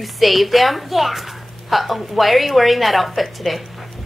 You saved him? Yeah. How, oh, why are you wearing that outfit today?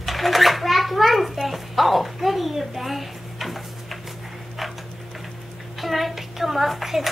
Because it's Wacky Wednesday. Oh, Go to your bed. Can I pick them up? Because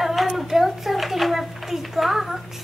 I want to build something with these blocks.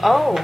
Oh,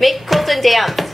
make Colton dance.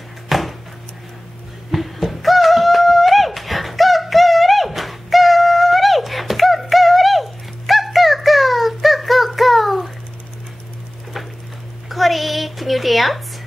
Cody, can you dance?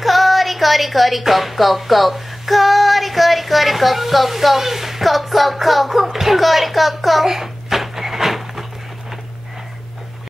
Cody, Cody, Cody, go, go, go. Cody, Cody, Cody, go, go, go. Go, go, go.